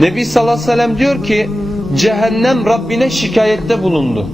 Nebi sallallahu aleyhi ve sellem diyor ki cehennem Rabbine şikayette bulundu.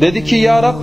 Dedi ki ya Rab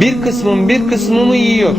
bir kısmım bir kısmımı yiyor.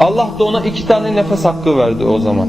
Allah da ona iki tane nefes hakkı verdi o zaman.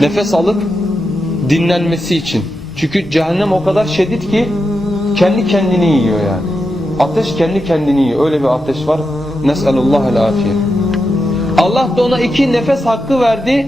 Nefes alıp dinlenmesi için. Çünkü cehennem o kadar şiddet ki kendi kendini yiyor yani. Ateş kendi kendini yiyor. Öyle bir ateş var. Nes'alullahel afiye. Allah da ona iki nefes hakkı verdi.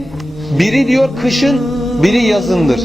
Biri diyor kışın, biri yazındır.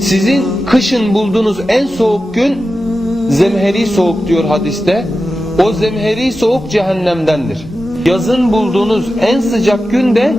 Sizin kışın bulduğunuz en soğuk gün zemheri soğuk diyor hadiste. O zemheri soğuk cehennemdendir. Yazın bulduğunuz en sıcak gün de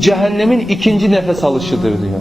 cehennemin ikinci nefes alışıdır diyor.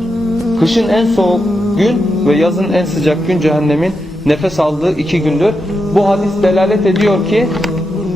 Kışın en soğuk gün ve yazın en sıcak gün cehennemin nefes aldığı iki gündür. Bu hadis delalet ediyor ki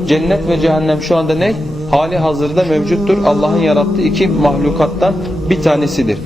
cennet ve cehennem şu anda ne? Hali hazırda mevcuttur. Allah'ın yarattığı iki mahlukattan bir tanesidir.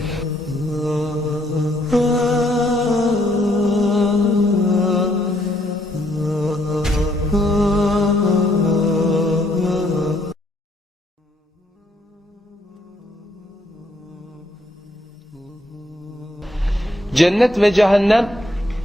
Cennet ve cehennem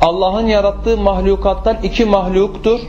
Allah'ın yarattığı mahlukattan iki mahluktur.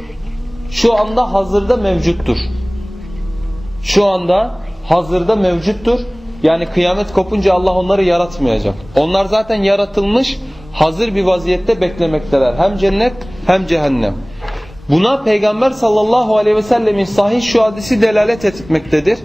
Şu anda hazırda mevcuttur. Şu anda hazırda mevcuttur. Yani kıyamet kopunca Allah onları yaratmayacak. Onlar zaten yaratılmış, hazır bir vaziyette beklemekteler. Hem cennet hem cehennem. Buna Peygamber sallallahu aleyhi ve sellemin sahih şu hadisi delalet etmektedir.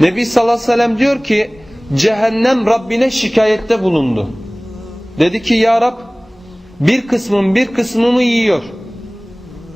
Nebi sallallahu aleyhi ve sellem diyor ki cehennem Rabbine şikayette bulundu. Dedi ki ya Rab bir kısmım bir kısmımı yiyor.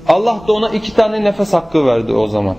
Allah da ona iki tane nefes hakkı verdi o zaman.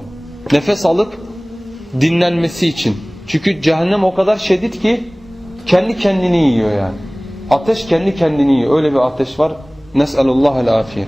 Nefes alıp dinlenmesi için. Çünkü cehennem o kadar şiddet ki kendi kendini yiyor yani. Ateş kendi kendini yiyor. Öyle bir ateş var. Nes'alullahel afiye.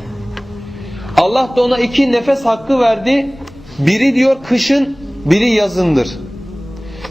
Allah da ona iki nefes hakkı verdi. Biri diyor kışın, biri yazındır.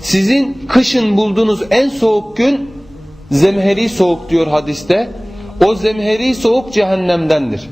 Sizin kışın bulduğunuz en soğuk gün zemheri soğuk diyor hadiste. O zemheri soğuk cehennemdendir.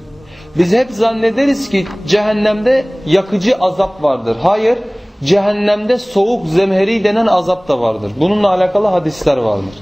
Biz hep zannederiz ki cehennemde yakıcı azap vardır. Hayır, cehennemde soğuk zemheri denen azap da vardır. Bununla alakalı hadisler vardır.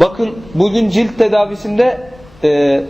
Bakın bugün cilt tedavisinde e,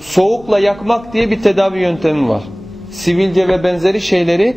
soğukla yakmak diye bir tedavi yöntemi var. Sivilce ve benzeri şeyleri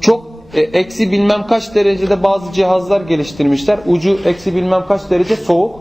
çok e, eksi bilmem kaç derecede bazı cihazlar geliştirmişler. Ucu eksi bilmem kaç derece soğuk.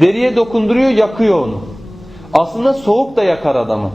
Deriye dokunduruyor yakıyor onu. Aslında soğuk da yakar adamı.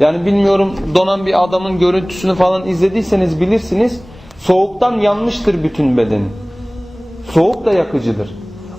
Yani bilmiyorum donan bir adamın görüntüsünü falan izlediyseniz bilirsiniz. Soğuktan yanmıştır bütün bedeni. Soğuk da yakıcıdır.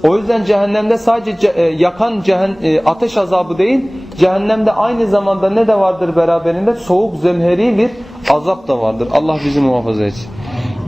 O yüzden cehennemde sadece e, yakan cehen, e, ateş azabı değil, cehennemde aynı zamanda ne de vardır beraberinde? Soğuk zemheri bir azap da vardır. Allah bizi muhafaza etsin.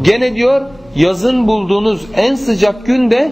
Gene diyor yazın bulduğunuz en sıcak gün de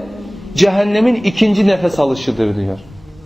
cehennemin ikinci nefes alışıdır diyor.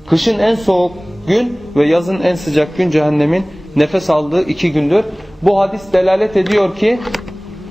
Kışın en soğuk gün ve yazın en sıcak gün cehennemin nefes aldığı iki gündür. Bu hadis delalet ediyor ki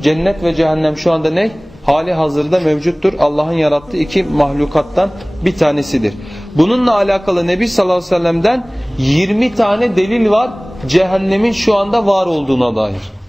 cennet ve cehennem şu anda ne? Hali hazırda mevcuttur. Allah'ın yarattığı iki mahlukattan bir tanesidir. Bununla alakalı Nebi sallallahu aleyhi ve sellem'den 20 tane delil var cehennemin şu anda var olduğuna dair.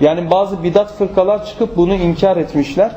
Yani bazı bidat fırkalar çıkıp bunu inkar etmişler.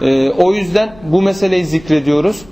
Ee, o yüzden bu meseleyi zikrediyoruz.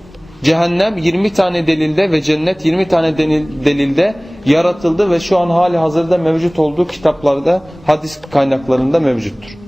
Cehennem 20 tane delilde ve cennet 20 tane delilde yaratıldı ve şu an hali hazırda mevcut olduğu kitaplarda hadis kaynaklarında mevcuttur.